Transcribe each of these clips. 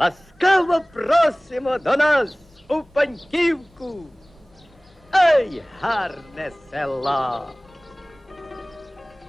Ласкаво просимо до нас у Паньківку. Ай, гарне село.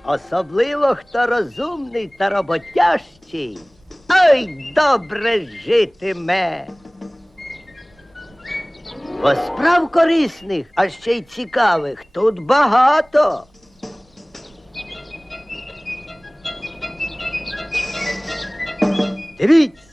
Особливо хто розумний та роботящий. Ай, добре житиме. Бо справ корисних, а ще й цікавих тут багато. Дивіться,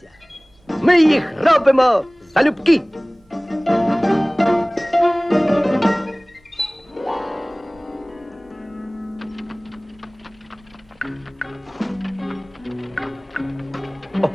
ми їх робимо залюбки. О,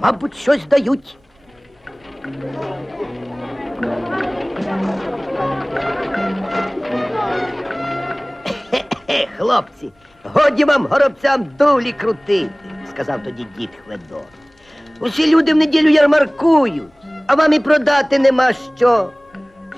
мабуть, щось дають. Хлопці, годі вам горобцям дулі крутити, сказав тоді дід Хведор. Усі люди в неділю ярмаркують, а вам і продати нема що.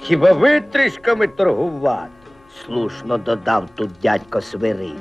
Хіба витрішками торгувати? слушно додав тут дядько Свирид.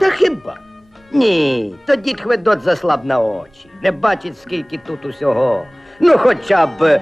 Та хіба? Ні, то дід Хведот заслаб на очі. Не бачить, скільки тут усього. Ну, хоча б.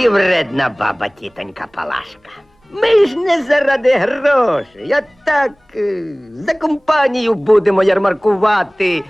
Ах, і вредна баба тітонька Палашка. Ми ж не заради грошей, Я так е, за компанію будемо ярмаркувати.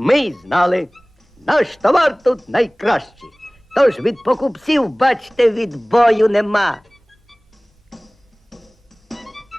Ми й знали. Наш товар тут найкращий. Тож від покупців, бачте, відбою нема.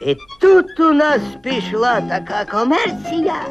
І тут у нас пішла така комерція.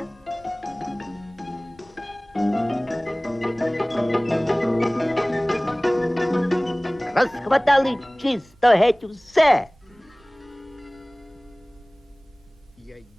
Розхватали чисто геть усе.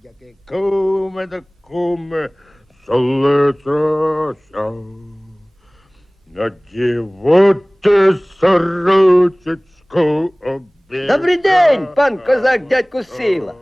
Яке куме да куме, солиця, надівати сорочечку обід. Добрий день, пан козак, дядьку Сила.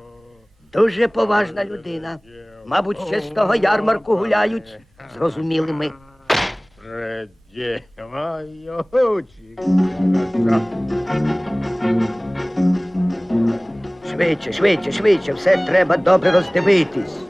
Дуже поважна людина. Мабуть, ще з того ярмарку гуляють. Зрозуміли ми. Предіваю очі. Швидше, швидше, швидше, все треба добре роздивитись.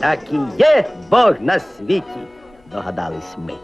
Так і є Бог на світі, догадались ми.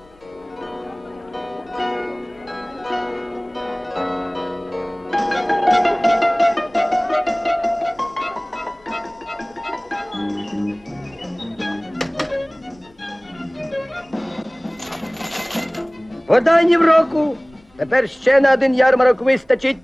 Вода ні в року. Тепер ще на один ярмарок вистачить.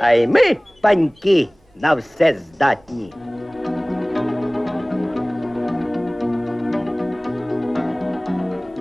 А й ми, паньки, на все здатні.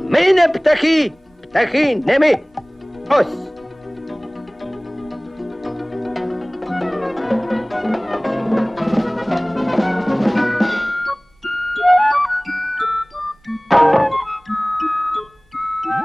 Ми не птахи, птахи не ми. Ось.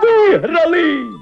Виграли!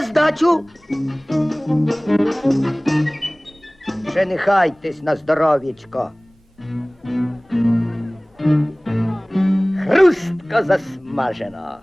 Здачу. Ще не хайтесь на здоров'ячко. Хрустко засмажено,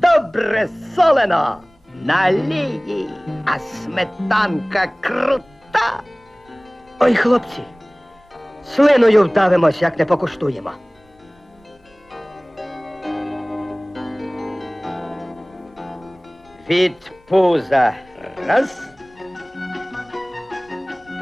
добре солено, на лінії, а сметанка крута. Ой, хлопці, слиною вдавимось, як не покуштуємо. Від пуза раз.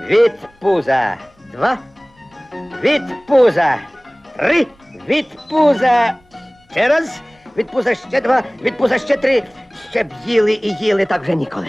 Від пуза два. Від пуза три. Від пуза ще раз. Від пуза ще два. Від пуза ще три. Ще б їли і їли так вже ніколи.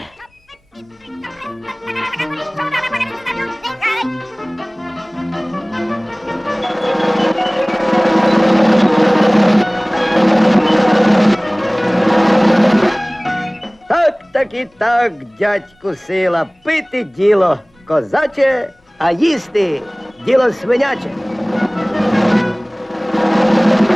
І так, дядьку сила, пити діло козаче, а їсти діло свиняче.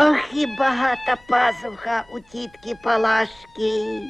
Ох, і багата пазуха у тітки Палашки.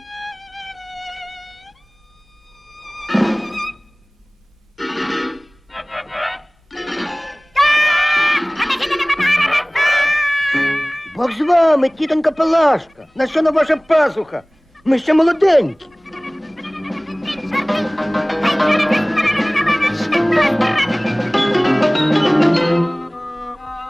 Бог з вами, тітонька Палашка. На що на ваша пазуха? Ми ще молоденькі.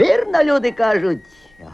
Вірно, люди кажуть,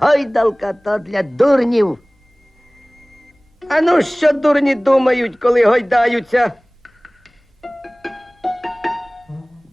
гойдалка то для дурнів. А ну, що дурні думають, коли гойдаються?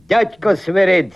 Дядько Свирид,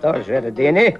то жердини.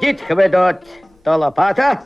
Дід Хведот, то лопата.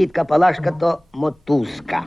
Тітка Палашка то мотузка.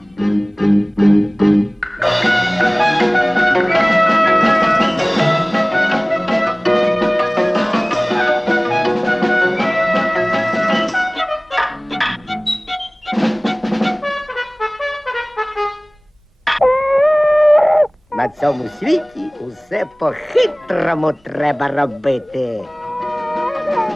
На цьому світі усе по-хитрому треба робити.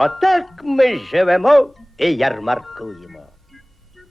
Отак ми живемо і ярмаркуємо.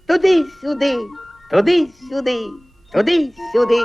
Туди-сюди, туди-сюди, туди-сюди.